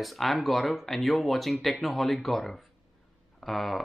guys, I'm Gaurav and you're watching Technoholic Gaurav. Uh,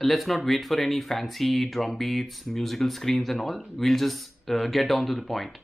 let's not wait for any fancy drum beats, musical screens and all. We'll just uh, get down to the point.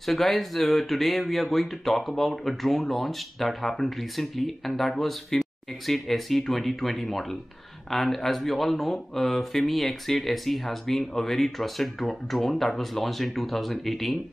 So guys, uh, today we are going to talk about a drone launch that happened recently and that was FIMI X8 SE 2020 model. And as we all know, uh, FIMI X8 SE has been a very trusted dro drone that was launched in 2018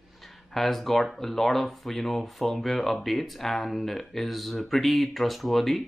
has got a lot of you know firmware updates and is pretty trustworthy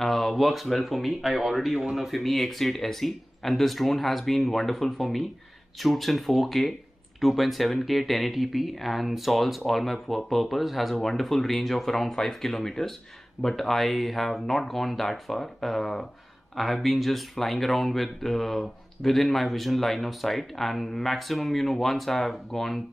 uh, works well for me. I already own a FIMI X8 SE and this drone has been wonderful for me. Shoots in 4K 2.7K 1080p and solves all my purpose has a wonderful range of around 5 kilometers but I have not gone that far. Uh, I have been just flying around with uh, within my vision line of sight and maximum you know once I have gone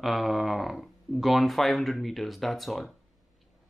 uh, gone 500 meters that's all.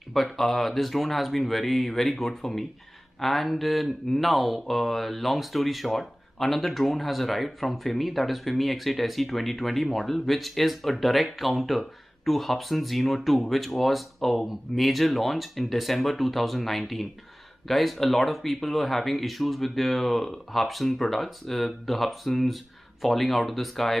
But uh, this drone has been very very good for me. And uh, now uh, long story short another drone has arrived from FIMI that is FIMI X8 SE 2020 model which is a direct counter to Hubsan Zino 2 which was a major launch in December 2019 guys a lot of people were having issues with the Hubsan products uh, the Hubsans falling out of the sky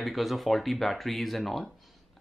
because of faulty batteries and all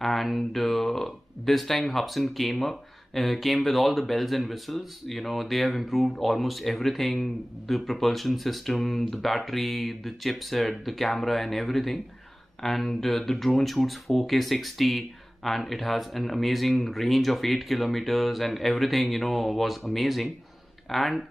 and uh, this time Hubsan came up uh, came with all the bells and whistles. You know they have improved almost everything. The propulsion system the battery the chipset the camera and everything. And uh, the drone shoots 4k 60 and it has an amazing range of 8 kilometers and everything you know was amazing. And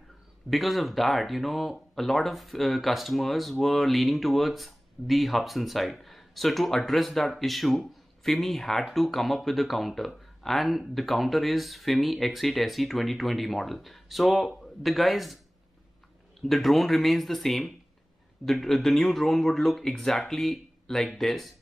because of that you know a lot of uh, customers were leaning towards the Hubsan side. So to address that issue FIMI had to come up with a counter and the counter is FIMI X8 SE 2020 model. So the guys, the drone remains the same. The, the new drone would look exactly like this.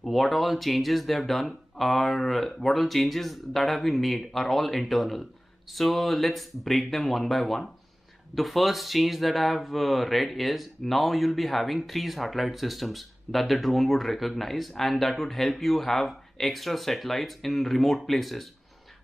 What all changes they have done are, what all changes that have been made are all internal. So let's break them one by one. The first change that I have uh, read is now you'll be having three satellite systems that the drone would recognize and that would help you have extra satellites in remote places.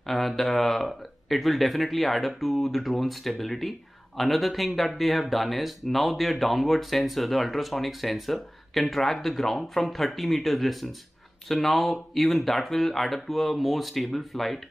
Uh, the it will definitely add up to the drone stability. Another thing that they have done is now their downward sensor, the ultrasonic sensor, can track the ground from 30 meters distance. So now even that will add up to a more stable flight.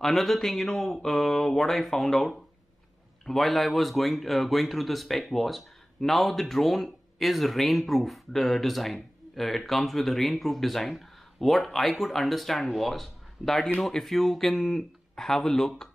Another thing, you know, uh, what I found out while I was going uh, going through the spec was now the drone is rainproof the design. Uh, it comes with a rainproof design. What I could understand was that you know if you can have a look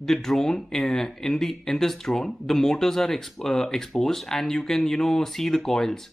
the drone uh, in the in this drone the motors are exp uh, exposed and you can you know see the coils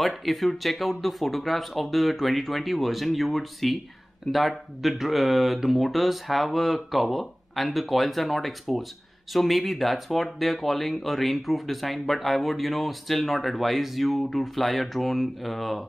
but if you check out the photographs of the 2020 version you would see that the uh, the motors have a cover and the coils are not exposed so maybe that's what they're calling a rainproof design but i would you know still not advise you to fly a drone uh,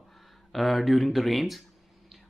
uh, during the rains.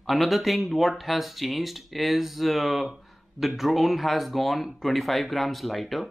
Another thing what has changed is uh, the drone has gone 25 grams lighter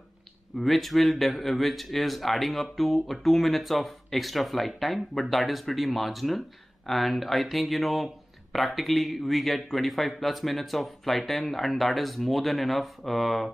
which will which is adding up to uh, two minutes of extra flight time but that is pretty marginal. And i think you know practically we get 25 plus minutes of flight time and that is more than enough uh,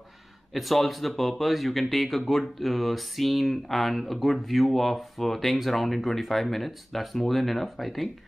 it solves the purpose. You can take a good uh, scene and a good view of uh, things around in 25 minutes. That's more than enough i think.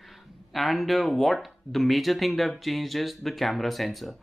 And uh, what the major thing they've changed is the camera sensor.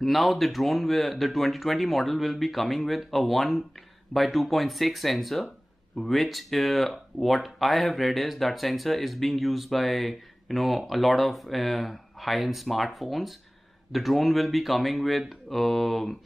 Now the drone the 2020 model will be coming with a 1 by 2.6 sensor which uh, what i have read is that sensor is being used by you know a lot of uh, high-end smartphones. The drone will be coming with um,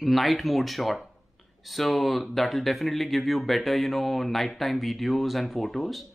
night mode shot. So that will definitely give you better you know nighttime videos and photos.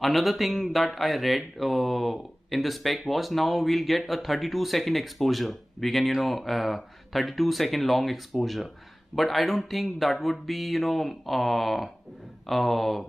Another thing that i read uh, in the spec was now we'll get a 32 second exposure. We can you know uh, 32 second long exposure. But i don't think that would be you know uh, uh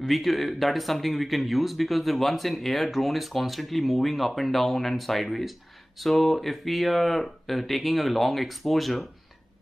we that is something we can use because the once in air drone is constantly moving up and down and sideways. So if we are uh, taking a long exposure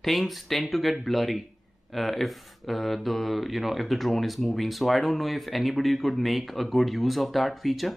things tend to get blurry uh, if uh, the you know if the drone is moving. So i don't know if anybody could make a good use of that feature.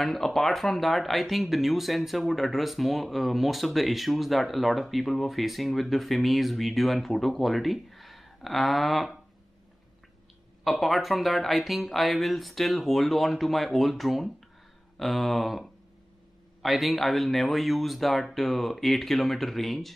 And apart from that i think the new sensor would address more uh, most of the issues that a lot of people were facing with the FIMI's video and photo quality. Uh, apart from that i think i will still hold on to my old drone. Uh, i think i will never use that uh, 8 kilometer range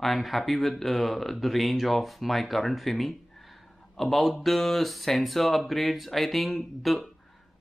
i'm happy with uh, the range of my current FIMI about the sensor upgrades i think the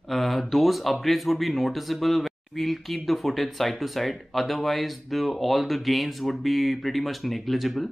uh, those upgrades would be noticeable when we'll keep the footage side to side. Otherwise the all the gains would be pretty much negligible.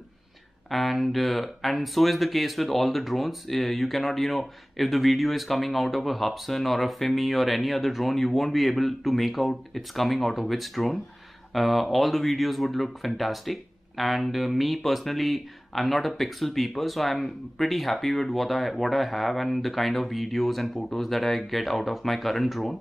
And uh, and so is the case with all the drones. Uh, you cannot you know if the video is coming out of a Hubsan or a FIMI or any other drone you won't be able to make out it's coming out of which drone. Uh, all the videos would look fantastic and uh, me personally I'm not a pixel peeper so I'm pretty happy with what I what I have and the kind of videos and photos that I get out of my current drone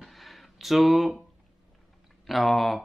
so uh,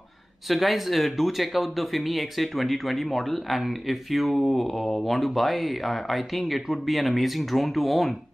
so guys, uh, do check out the FIMI X8 2020 model and if you uh, want to buy, I, I, think it would be an amazing drone to own.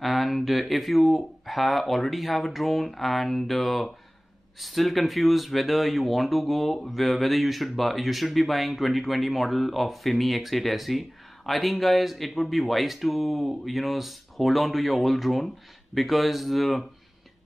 And uh, if you have already have a drone and uh, still confused whether you want to go, whether you should buy, you should be buying 2020 model of FIMI X8 SE. I think guys, it would be wise to, you know, hold on to your old drone because uh,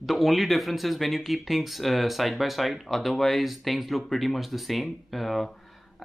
the only difference is when you keep things uh, side by side otherwise things look pretty much the same uh,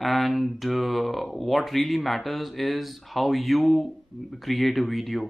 and uh, what really matters is how you create a video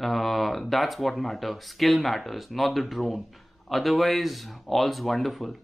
uh, that's what matters skill matters not the drone otherwise all's wonderful.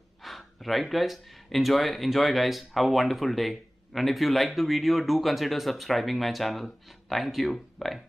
Right guys? Enjoy enjoy guys. Have a wonderful day. And if you like the video do consider subscribing my channel. Thank you. Bye